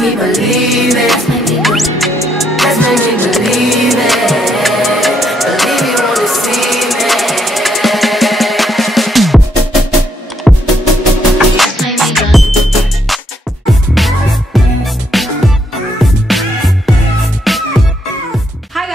me believe it.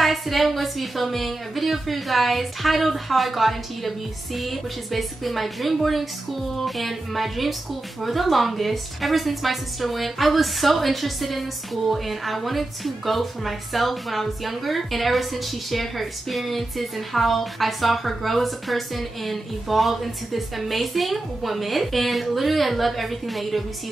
Guys, today I'm going to be filming a video for you guys titled How I Got into UWC, which is basically my dream boarding school and my dream school for the longest. Ever since my sister went, I was so interested in the school and I wanted to go for myself when I was younger. And ever since she shared her experiences and how I saw her grow as a person and evolve into this amazing woman. And literally I love everything that UWC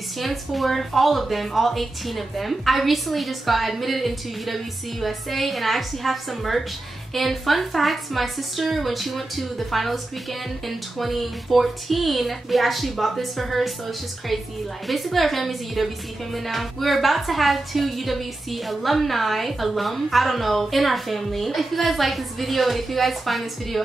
stands for, all of them, all 18 of them. I recently just got admitted into UWC USA and I actually have some merch and fun fact, my sister, when she went to the finalist weekend in 2014, we actually bought this for her, so it's just crazy. Like, basically our family's a UWC family now. We're about to have two UWC alumni, alum, I don't know, in our family. If you guys like this video and if you guys find this video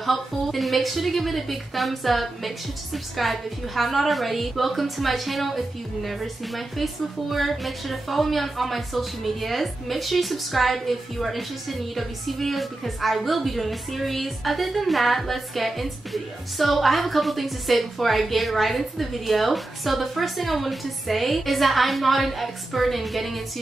helpful, then make sure to give it a big thumbs up. Make sure to subscribe if you have not already. Welcome to my channel if you've never seen my face before. Make sure to follow me on all my social medias. Make sure you subscribe if you are interested in UWC videos because I will be doing a series. Other than that, let's get into the video. So I have a couple things to say before I get right into the video. So the first thing I wanted to say is that I'm not an expert in getting into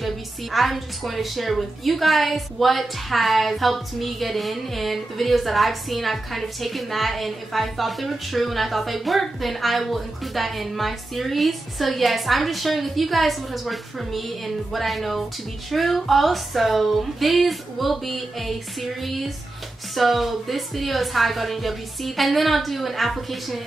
UWC. I'm just going to share with you guys what has helped me get in and the videos that I've seen, I've kind of taken that and if I thought they were true and I thought they worked, then I will include that in my series. So yes, I'm just sharing with you guys what has worked for me and what I know to be true. Also, these will be a series so this video is how I got into UWC and then I'll do an application and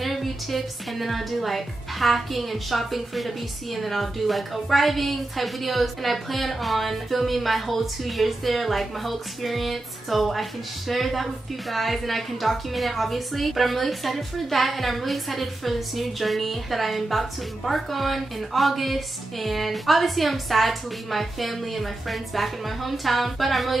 interview tips and then I'll do like packing and shopping for UWC and then I'll do like arriving type videos. And I plan on filming my whole two years there like my whole experience. So I can share that with you guys and I can document it obviously. But I'm really excited for that and I'm really excited for this new journey that I am about to embark on in August. And obviously I'm sad to leave my family and my friends back in my hometown but I'm really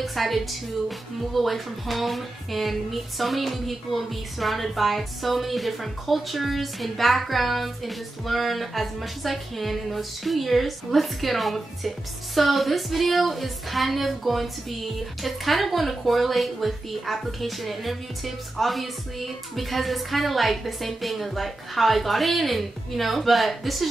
excited to move away from home and meet so many new people and be surrounded by so many different cultures and backgrounds and just learn as much as I can in those two years. Let's get on with the tips. So this video is kind of going to be, it's kind of going to correlate with the application and interview tips obviously because it's kind of like the same thing as like how I got in and you know but this is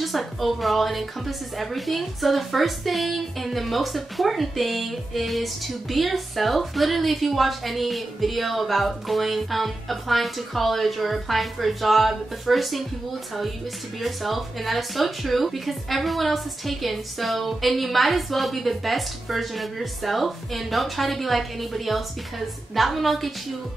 just like overall and encompasses everything. So the first thing and the most important thing is to be yourself. Literally if you watch any video about going um, applying to college or applying for a job the first thing people will tell you is to be yourself and that is so true because everyone else is taken so and you might as well be the best version of yourself and don't try to be like anybody else because that will not get you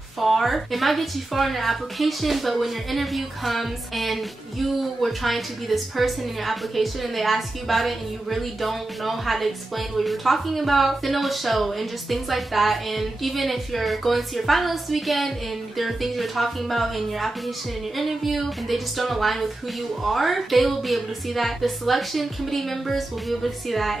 far. It might get you far in your application but when your interview comes and you were trying to be this person in your application and they ask you about it and you really don't know how to explain what you're talking about then it will show and just things like that and even if you're going to your finalist weekend and there are things you're talking about in your application and your interview and they just don't align with who you are, they will be able to see that. The selection committee members will be able to see that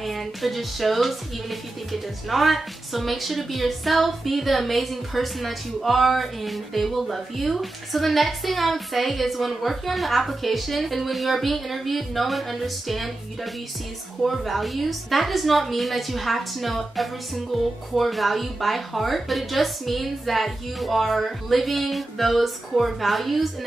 and it just shows even if you think it does not. So make sure to be yourself, be the amazing person that you are and they will love you. So the next thing I would say is when working on the application and when you are being interviewed, know and understand UWC's core values. That does not mean that you have to know every single core value by heart, but it just means that you are living those core values and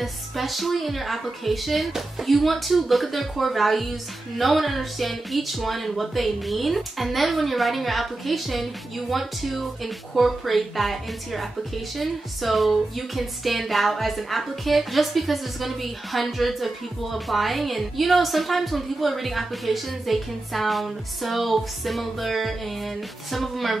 especially in your application, you want to look at their core values, know and understand each one and what they mean. And then when you're writing your application, you want to incorporate that into your application so you can stand out as an applicant just because there's going to be hundreds of people applying and you know sometimes when people are reading applications they can sound so similar and some of them are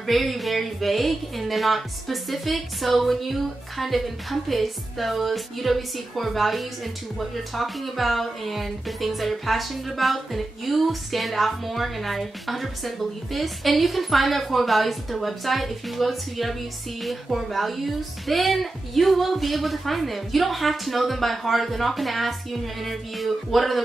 very very vague and they're not specific so when you kind of encompass those UWC core values into what you're talking about and the things that you're passionate about, then you stand out more and I 100% believe this. And you can find their core values at their website. If you go to UWC core values, then you will be able to find them. You don't have to know them by heart. They're not going to ask you in your interview what are the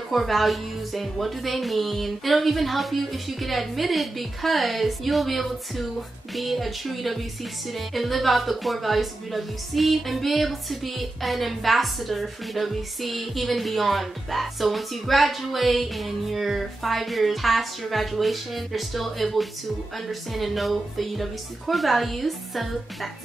core values and what do they mean. It'll even help you if you get admitted because you'll be able to be a true UWC student and live out the core values of UWC and be able to be an ambassador for UWC even beyond that. So once you graduate and you're five years past your graduation, you're still able to understand and know the UWC core values. So that's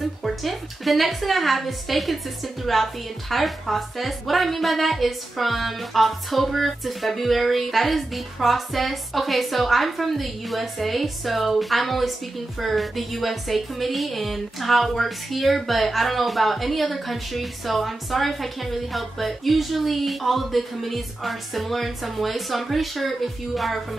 important. The next thing I have is stay consistent throughout the entire process. What I mean by that is from October to February. That is the process. Okay, so I'm from the USA, so I'm only speaking for the USA committee and how it works here, but I don't know about any other country, so I'm sorry if I can't really help, but usually all of the committees are similar in some way, so I'm pretty sure if you are from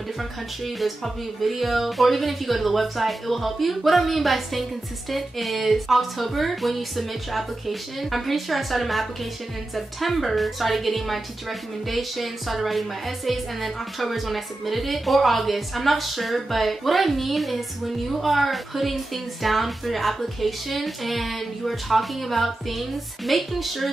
a different country, there's probably a video, or even if you go to the website, it will help you. What I mean by staying consistent is October, when you submit your application, I'm pretty sure I started my application in September, started getting my teacher recommendations, started writing my essays, and then October is when I submitted it, or August, I'm not sure, but what I mean is when you are putting things down for your application and you are talking about things, making sure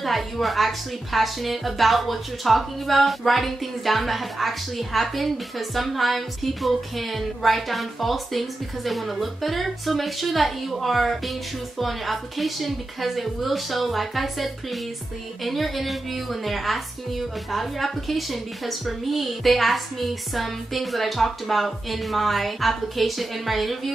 that you are actually passionate about what you're talking about, writing things down that have actually happened because sometimes people can write down false things because they want to look better. So make sure that you are being truthful on your application because it will show, like I said previously, in your interview when they're asking you about your application because for me, they asked me some things that I talked about in my application, in my interview.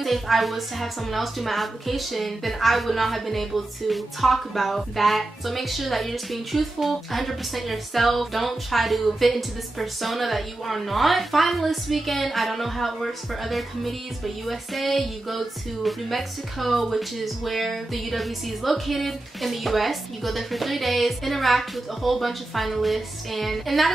If I was to have someone else do my application, then I would not have been able to talk about that. So make sure that you're just being truthful, 100% yourself. Don't try to fit into this persona that you are not. Finalist weekend, I don't know how it works for other committees, but USA, you go to New Mexico, which is where the UWC is located in the US. You go there for three days, interact with a whole bunch of finalists, and, and that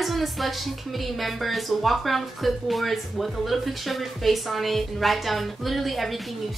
is when the selection committee members will walk around with clipboards with a little picture of your face on it and write down literally everything you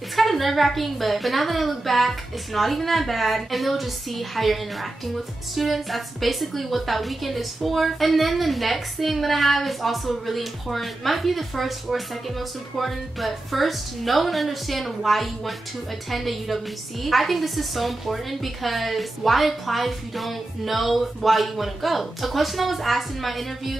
It's kind of nerve-wracking, but, but now that I look back, it's not even that bad, and they'll just see how you're interacting with students. That's basically what that weekend is for. And then the next thing that I have is also really important. Might be the first or second most important, but first, know and understand why you want to attend a UWC. I think this is so important because why apply if you don't know why you want to go? A question that was asked in my interview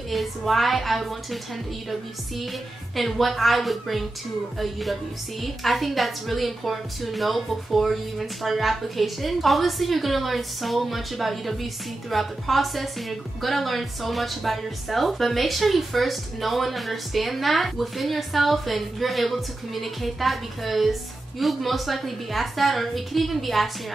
is why I would want to attend a UWC and what I would bring to a UWC. I think that's really important to know before you even start your application. Obviously, you're gonna learn so much about UWC throughout the process and you're gonna learn so much about yourself, but make sure you first know and understand that within yourself and you're able to communicate that because you'll most likely be asked that or it could even be asked in your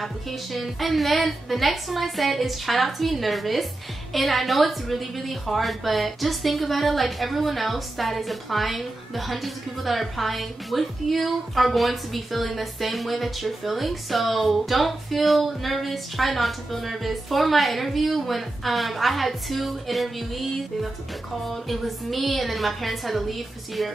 application. And then the next one I said is try not to be nervous. And I know it's really, really hard, but just think about it like everyone else that is applying, the hundreds of people that are applying with you are going to be feeling the same way that you're feeling. So don't feel nervous. Try not to feel nervous. For my interview, when um, I had two interviewees, I think that's what they're called. It was me and then my parents had to leave because your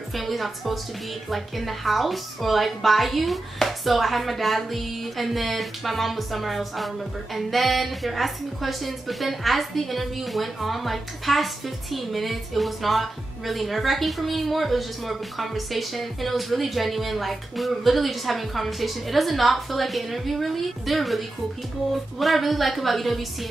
family's not supposed to be like in the house or like by you. So I had my dad leave and then my mom was somewhere else, I don't remember. And then they're asking me questions, but then as the interview went on, like past 15 minutes, it was not really nerve-wracking for me anymore. It was just more of a conversation and it was really genuine. Like we were literally just having a conversation. It does not feel like an interview really. They're really cool people. What I really like about UWC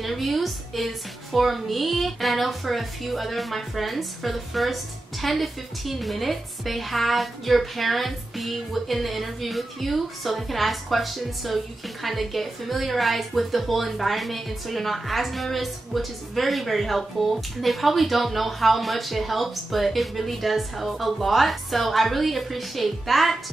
interviews is for me, and I know for a few other of my friends, for the first 10 to 15 minutes they have your parents be in the interview with you so they can ask questions so you can kind of get familiarized with the whole environment and so you're not as nervous which is very very very helpful. They probably don't know how much it helps but it really does help a lot. So I really appreciate that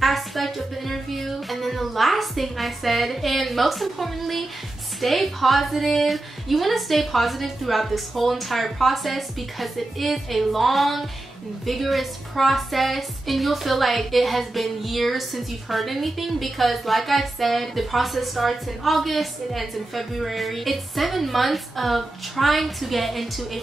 aspect of the interview. And then the last thing I said and most importantly stay positive. You want to stay positive throughout this whole entire process because it is a long vigorous process and you'll feel like it has been years since you've heard anything because like I said the process starts in August it ends in February. It's seven months of trying to get into a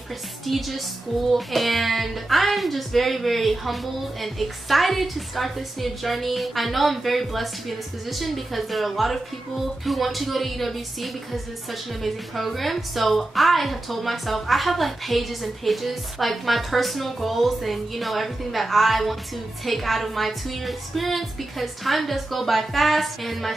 prestigious school and I'm just very very humbled and excited to start this new journey. I know I'm very blessed to be in this position because there are a lot of people who want to go to UWC because it's such an amazing program. So I have told myself I have like pages and pages. Like my personal goals and you know everything that I want to take out of my two-year experience because time does go by fast and my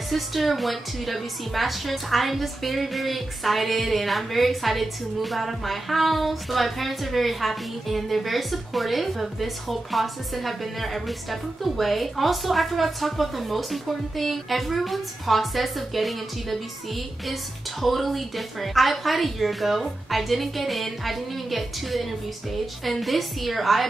sister went to UWC Maastricht. I'm just very very excited and I'm very excited to move out of my house but my parents are very happy and they're very supportive of this whole process and have been there every step of the way. Also, I forgot to talk about the most important thing. Everyone's process of getting into UWC is totally different. I applied a year ago. I didn't get in. I didn't even get to the interview stage. And this year I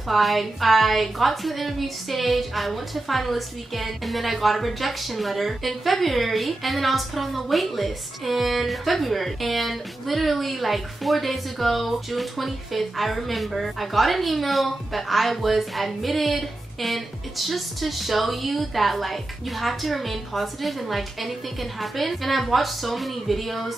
applied. I got to the interview stage. I went to finalist weekend and then I got a rejection letter in February and then I was put on the wait list in February. And literally like four days ago, June 25th, I remember I got an email that I was admitted and it's just to show you that like you have to remain positive and like anything can happen. And I've watched so many videos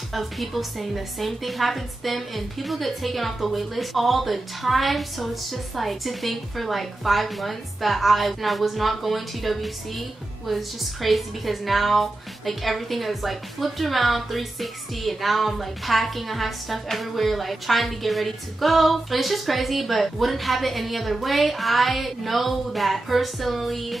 of people saying the same thing happens to them and people get taken off the wait list all the time. So it's just like to think for like five months that I and I was not going to UWC was just crazy because now like everything is like flipped around 360 and now I'm like packing. I have stuff everywhere like trying to get ready to go. And it's just crazy but wouldn't have it any other way. I know that personally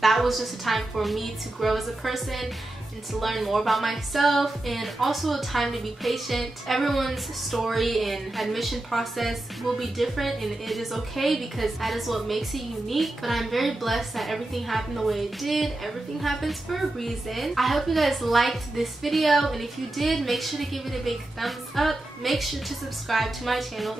that was just a time for me to grow as a person and to learn more about myself and also a time to be patient. Everyone's story and admission process will be different and it is okay because that is what makes it unique. But I'm very blessed that everything happened the way it did. Everything happens for a reason. I hope you guys liked this video and if you did, make sure to give it a big thumbs up. Make sure to subscribe to my channel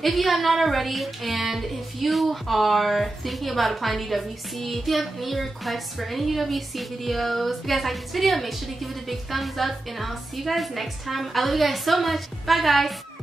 if you have not already. And if you are thinking about applying to UWC, if you have any requests for any UWC videos, if you guys like this video, make sure to give give it a big thumbs up and I'll see you guys next time. I love you guys so much. Bye guys.